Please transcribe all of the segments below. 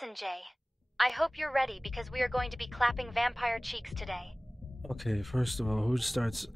Listen, Jay. I hope you're ready because we are going to be clapping vampire cheeks today. Okay, first of all, who starts?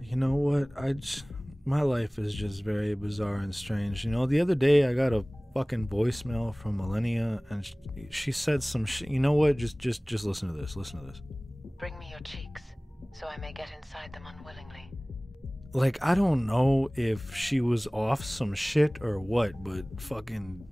You know what? I just, my life is just very bizarre and strange. You know, the other day I got a fucking voicemail from Millennia, and she, she said some shit. You know what? Just, just, just listen to this. Listen to this. Bring me your cheeks, so I may get inside them unwillingly. Like I don't know if she was off some shit or what, but fucking,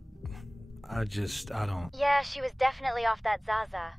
I just, I don't. Yeah, she was definitely off that Zaza.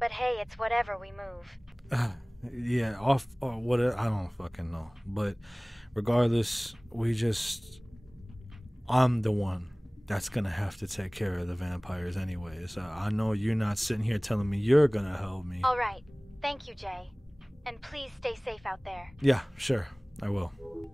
But hey, it's whatever we move. yeah, off or what? I don't fucking know. But regardless, we just, I'm the one that's gonna have to take care of the vampires anyways. I, I know you're not sitting here telling me you're gonna help me. All right. Thank you, Jay. And please stay safe out there. Yeah, sure, I will.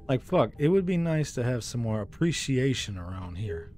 Like fuck, it would be nice to have some more appreciation around here.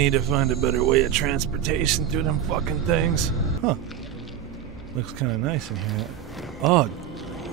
Need to find a better way of transportation through them fucking things. Huh. Looks kind of nice in here. Oh,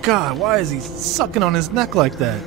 God, why is he sucking on his neck like that?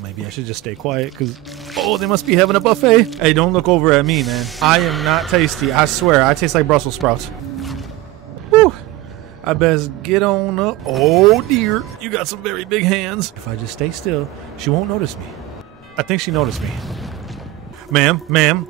Maybe I should just stay quiet, because... Oh, they must be having a buffet. Hey, don't look over at me, man. I am not tasty. I swear, I taste like Brussels sprouts. Whew. I best get on up. Oh, dear. You got some very big hands. If I just stay still, she won't notice me. I think she noticed me. Ma'am, ma'am,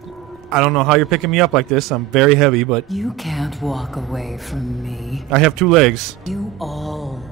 I don't know how you're picking me up like this. I'm very heavy, but You can't walk away from me. I have two legs. You all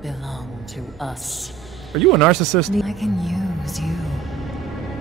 belong to us. Are you a narcissist? I can use you.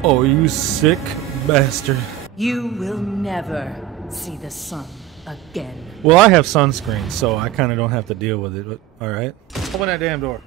Oh, you sick bastard. You will never see the sun again. Well, I have sunscreen, so I kind of don't have to deal with it. But, all right. Open that damn door.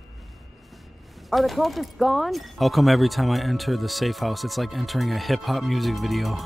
Are the cultists gone? How come every time I enter the safe house, it's like entering a hip hop music video?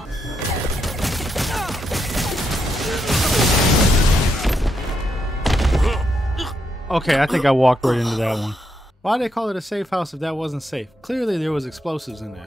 Okay, I think I walked right into that one. Why'd they call it a safe house if that wasn't safe? Clearly there was explosives in there.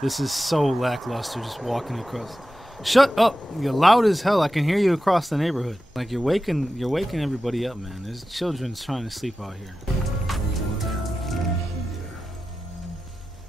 This is so lackluster just walking across. Shut up! You're loud as hell. I can hear you across the neighborhood. Like you're waking you're waking everybody up, man. There's children trying to sleep out here.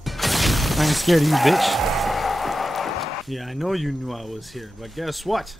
I ain't scared of you, bitch. Yeah, I know you knew I was here, but guess what?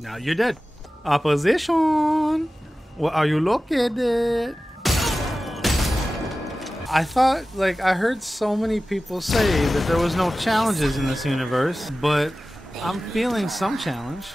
Now you're dead. Opposition! Where are you located? I thought, like, I heard so many people say that there was no challenges in this universe, but I'm feeling some challenge.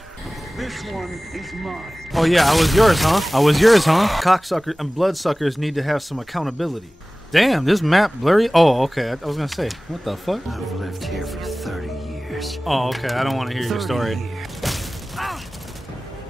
This one is mine. Oh yeah, I was yours, huh? I was yours, huh? Cocksucker and bloodsuckers need to have some accountability. Damn, this map blurry. Oh, okay. I, I was gonna say, what the fuck? I've lived here for 30 years. Oh, okay. I don't want to hear your story. years.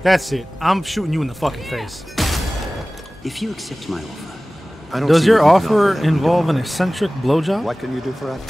That's it. I'm shooting you in the fucking face. If you accept my offer, I don't Does your you offer involve an eccentric blowjob? What can you do for us?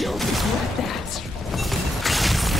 You'll regret that.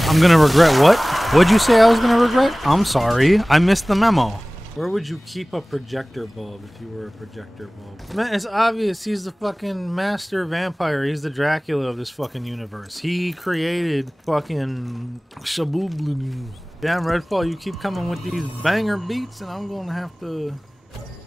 I'm gonna regret what? What'd you say I was gonna regret? I'm sorry. I missed the memo. Where would you keep a projector bulb if you were a projector bulb? Man, it's obvious he's the fucking master vampire. He's the Dracula of this fucking universe. He created fucking Shabooblu. Damn, Redfall, you keep coming with these banger beats, and I'm gonna have to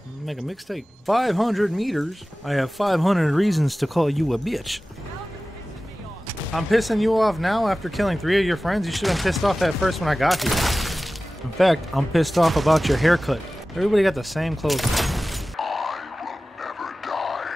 make a mixtape. 500 meters. I have 500 reasons to call you a bitch. I'm pissing you off now after killing three of your friends. You should have pissed off that first when I got here. In fact, I'm pissed off about your haircut. Everybody got the same clothes. I will never die.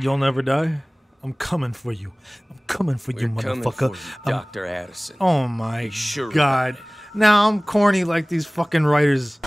You'll never die? I'm coming for you. I'm coming for you, We're coming motherfucker. for you, Dr. Addison. Oh my sure god. Now I'm corny like these fucking writers.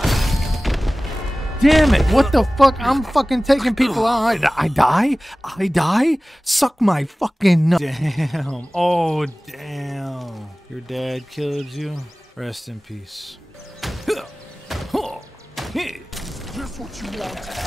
Damn it, what the fuck? I'm fucking taking people out. I, I die? I die? Suck my fucking nut. Damn. Oh, damn. Your dad killed you? Rest in peace.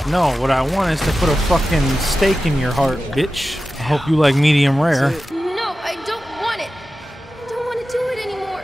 No, what I want is to put a fucking stake in your heart, bitch. I hope you like medium rare. No, I don't want it. I don't want to do it anymore.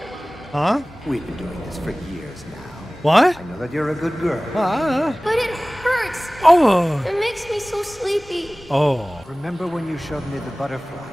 Huh? We've been doing this for years now. What? I know that you're a good girl. Ah. But it hurts. Oh. It makes me so sleepy. Oh. Remember when you showed me the butterfly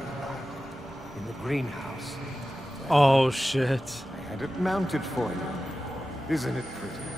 in the greenhouse? Oh shit. I had it mounted for you. Isn't it pretty?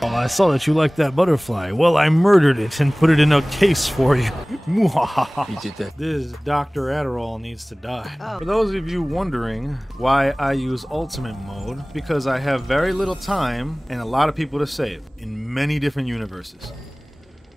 Oh, I saw that you liked that butterfly. Well, I murdered it and put it in a case for you. You did that. This Dr. Adderall needs to die. Oh. For those of you wondering why I use ultimate mode, because I have very little time and a lot of people to save in many different universes.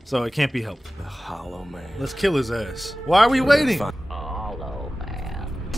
So it can't be helped. The Hollow Man. Let's kill his ass. Why are we waiting? Fine.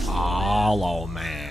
Hollow man.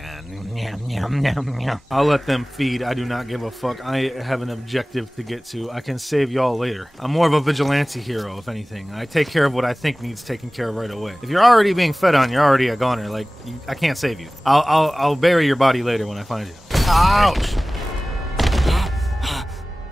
I'll let them feed. I do not give a fuck. I have an objective to get to. I can save y'all later. I'm more of a vigilante hero, if anything. I take care of what I think needs taken care of right away. If you're already being fed on, you're already a goner. Like, you, I can't save you. I'll, I'll, I'll bury your body later when I find you. Ouch!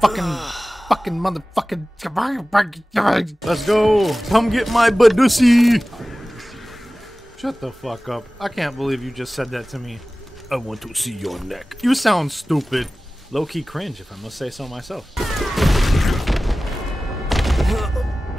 fucking, fucking motherfucking. Let's go. Come get my badussy. Shut the fuck up. I can't believe you just said that to me. I want to see your neck. You sound stupid. Low key cringe, if I must say so myself.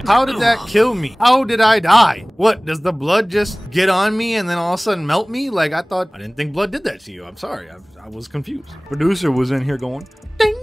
How did that kill me? How did I die? What, does the blood just get on me and then all of a sudden melt me? Like, I thought, I didn't think blood did that to you. I'm sorry. I, I was confused. Producer was in here going, ding,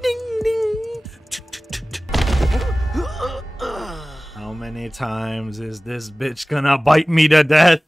ding, ding. How many times is this bitch gonna bite me to death?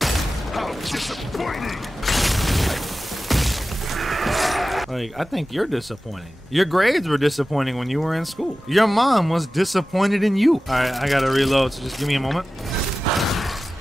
Like, I think you're disappointing. Your grades were disappointing when you were in school. Your mom was disappointed in you. All right, I gotta reload, so just give me a moment.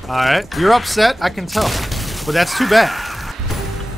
All right, you're upset, I can tell. But that's too bad.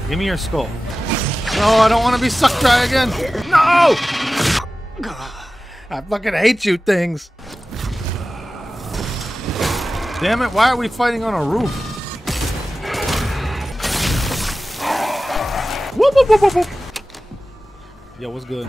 Give me your skull. No, I don't want to be sucked dry again. No! I fucking hate you things. Damn it, why are we fighting on a roof? Whoop, whoop, whoop. Yo, what's good?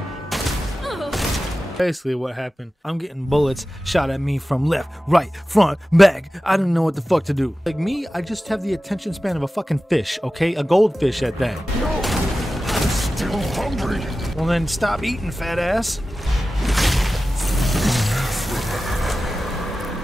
Oh. Basically, what happened, I'm getting bullets shot at me from left, right, front, back. I don't know what the fuck to do. Like me, I just have the attention span of a fucking fish, okay? A goldfish at that. No, I'm still hungry. Well, then stop eating, fat ass.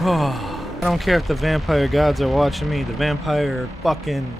Oh, I don't care if the vampire gods are watching me. The vampire fucking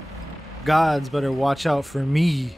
gods better watch out for me.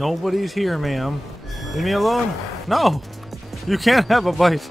Nobody's here, ma'am. Leave me alone. No, you can't have a bite.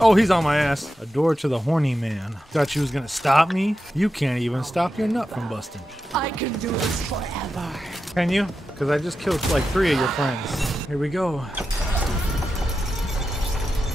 Oh, he's on my ass. A door to the horny man. Thought you was gonna stop me? You can't even stop your nut from busting. I can do this forever. Can you? Because I just killed like three of your friends. Here we go.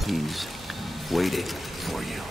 He's waiting for you.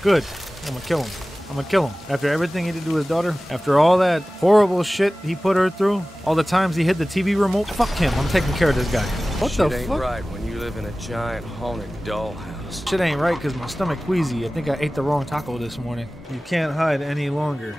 Good. I'm gonna kill him. I'm gonna kill him. After everything he did to his daughter, after all that horrible shit he put her through, all the times he hid the TV remote, fuck him. I'm taking care of this guy. What Shit the ain't fuck? right when you live in a giant haunted dollhouse. Shit ain't right because my stomach queasy. I think I ate the wrong taco this morning. You can't hide any longer.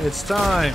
It's time.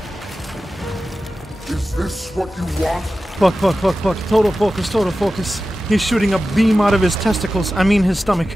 Is this what you want? Fuck, fuck, fuck, fuck. Total focus, total focus. He's shooting a beam out of his testicles. I mean his stomach.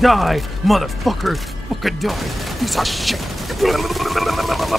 Die, motherfucker. Fucking die. Piece of shit.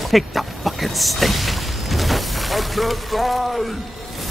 Take the fucking stake. I can't die!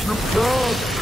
You can't!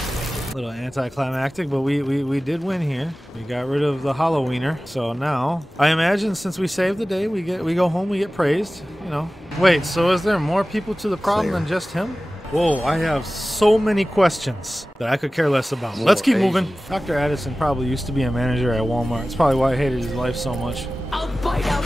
little anticlimactic, but we, we, we did win here. We got rid of the Halloweener. So now, I imagine since we saved the day, we get we go home, we get praised. You know. Wait, so is there more people to the problem than just him? Whoa, I have so many questions that I could care less about. More Let's keep moving. Dr. Addison probably used to be a manager at Walmart. It's probably why I hated his life so much. I'll bite out.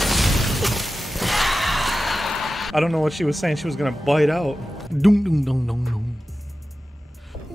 I don't know what she was saying. She was gonna bite out. Doom doom doom doom doom.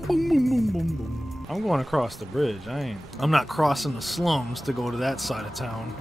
Boom boom boom boom boom. I'm going across the bridge. I ain't. I'm not crossing the slums to go to that side of town.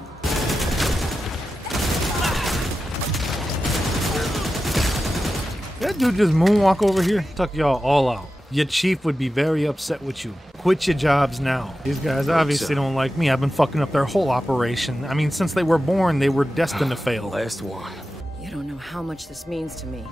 Dude just moonwalk over here. Tuck y'all all out. Your chief would be very upset with you. Quit your jobs now. These guys obviously don't like me. I've been fucking up their whole operation. I mean, since they were born, they were destined to ah, fail. Last one. You don't know how much this means to me.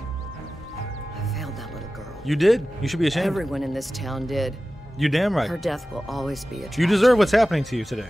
I failed that little girl. You did. You should be ashamed. Everyone in this town did. You damn right. Her death will always be a tragedy. You deserve what's happening to you today.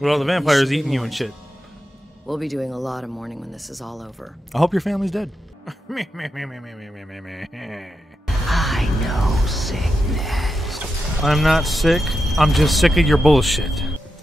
With all the vampires eating you and shit. We'll be doing a lot of mourning when this is all over. I hope your family's dead. I know sickness. I'm not sick. I'm just sick of your bullshit.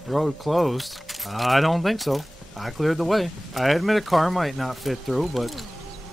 Road closed. I don't think so. I cleared the way. I admit a car might not fit through, but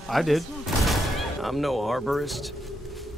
I did. I'm no arborist,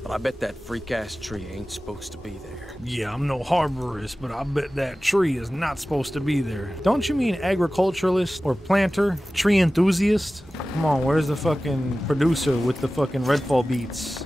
but I bet that freak ass tree ain't supposed to be there. Yeah, I'm no harborist, but I bet that tree is not supposed to be there. Don't you mean agriculturalist or planter? Tree enthusiast? Come on, where's the fucking producer with the fucking Redfall beats?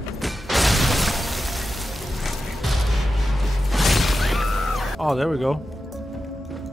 Oh, there we go.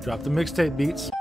Drop the mixtape beats.